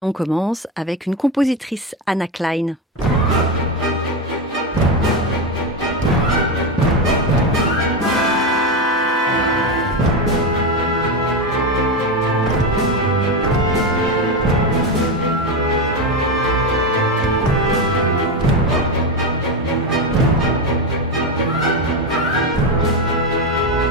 On commence avec une compositrice, Anna Klein.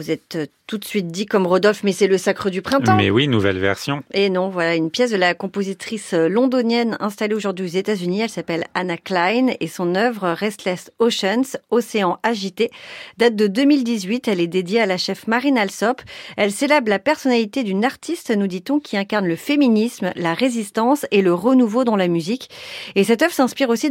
Vous êtes euh, tout de suite dit comme Rodolphe, mais c'est le Sacre du Printemps. Mais oui, nouvelle version. Et non, voilà, une pièce de la compositrice euh, londonienne installée aujourd'hui aux États-Unis. Elle s'appelle Anna Klein et son œuvre Restless Oceans, Océan agité, date de 2018. Elle est dédiée à la chef Marine Alsop. Elle célèbre la personnalité d'une artiste, nous dit-on, qui incarne le féminisme, la résistance et le renouveau dans la musique. Et cette œuvre s'inspire aussi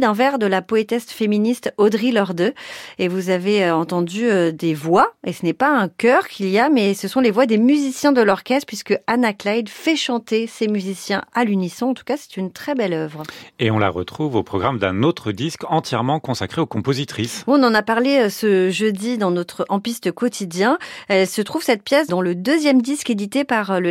d'un vers de la poétesse féministe Audrey Lorde. Et vous avez euh, entendu des voix, et ce n'est pas un chœur qu'il y a, mais ce sont les voix des musiciens de l'orchestre, puisque Anna Clyde fait chanter ces musiciens à l'unisson. En tout cas, c'est une très belle œuvre. Et on la retrouve au programme d'un autre disque entièrement consacré aux compositrices. On en a parlé euh, ce jeudi dans notre En piste quotidien. Elle se trouve cette pièce dans le deuxième disque édité par euh, le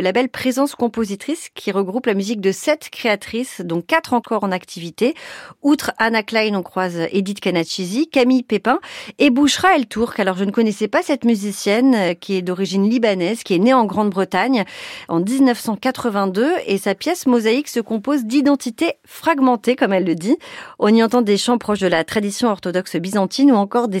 label Présence Compositrice, qui regroupe la musique de sept créatrices, dont quatre encore en activité. Outre Anna Klein, on croise Edith Kanachisi, Camille Pépin et Bouchra El Tourk. Alors je ne connaissais pas cette musicienne euh, qui est d'origine libanaise, qui est née en Grande-Bretagne en 1982 et sa pièce mosaïque se compose d'identités fragmentées, comme elle le dit. On y entend des chants proches de la tradition orthodoxe byzantine ou encore des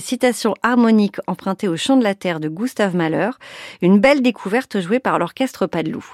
citations harmoniques empruntées au chant de la terre de Gustave Mahler. Une belle découverte jouée par l'orchestre Padelou.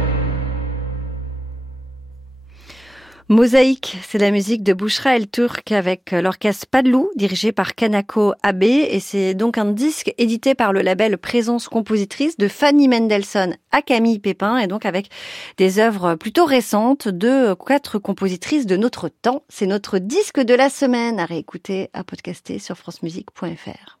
Mosaïque, c'est la musique de Bouchra El Turk avec l'orchestre Padlou, dirigé par Kanako Abe, et c'est donc un disque édité par le label Présence Compositrice de Fanny Mendelssohn à Camille Pépin, et donc avec des œuvres plutôt récentes de quatre compositrices de notre temps. C'est notre disque de la semaine à réécouter, à podcaster sur francemusique.fr.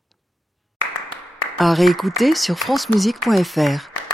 À réécouter sur francemusique.fr.